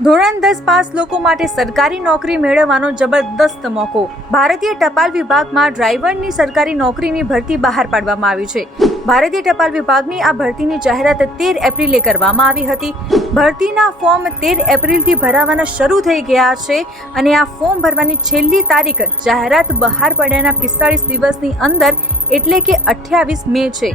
ધોરણ દસ પાસ લોકો માટે સરકારી નોકરી મેળવવાનો જબરદસ્ત મોકો. ભારતીય ટપાલ વિભાગમાં ડ્રાઈવરની સરકારી નોકરીની ભરતી બહાર પાડવામાં આવી છે. ભારતીય ટપાલ વિભાગની આ ભરતીની જાહેરાત તેર એપ્રિલે કરવામાં આવી હતી. ભરતીના ફોર્મ તેર એપ્રિલથી ભરાવાના શરૂ થઈ ગયા છે અને આ ફોર્મ ભરવાની છેલ્લી તારીખ જાહેરાત બહાર પડ્યાના પિસ્તાળીસ દિવસની અંદર, એટલે કે અઠ્યાવીસ મે છે.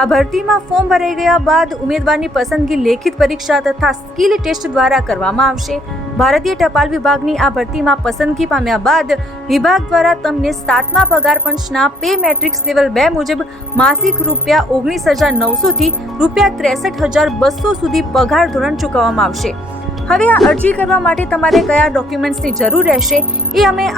આ ભરતીમાં ફોર્મ ભરાઈ ગયા બાદ ઉમેદવારની પસંદગી લેખિત પરીક્ષા તથા સ્કિલ ટેસ્ટ દ્વારા કરવામાં આવશે. ભારતીય ટપાલ વિભાગની આ ભરતીમાં પસંદગી પામ્યા બાદ વિભાગ દ્વારા તમને સાતમા પગાર પંચના પે મેટ્રિક્સ લેવલ બે મુજબ માસિક રૂપિયા ઓગણીસ હજાર નવસોથી રૂપિયા ત્રેસઠ હજાર બસો સુધી પગાર ધોરણ ચૂકવવામાં આવશે. હવે આ અરજી કરવા માટે તમારે કયા ડોક્યુમેન્ટ્સની જરૂર રહેશે એ અમે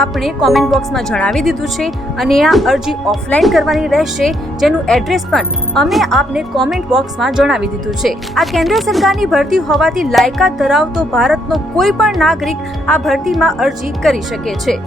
આપણે કોમેન્ટ બોક્સમાં જણાવી દીધું છે અને આ અરજી ઓફલાઈન કરવાની રહેશે, જેનું એડ્રેસ પણ અમે આપને કોમેન્ટ બોક્સમાં જણાવી દીધું છે. આ કેન્દ્ર સરકારની ભરતી હોવાથી લાયકાત ધરાવતો ભારતનો કોઈ પણ નાગરિક આ ભરતીમાં અરજી કરી શકે છે.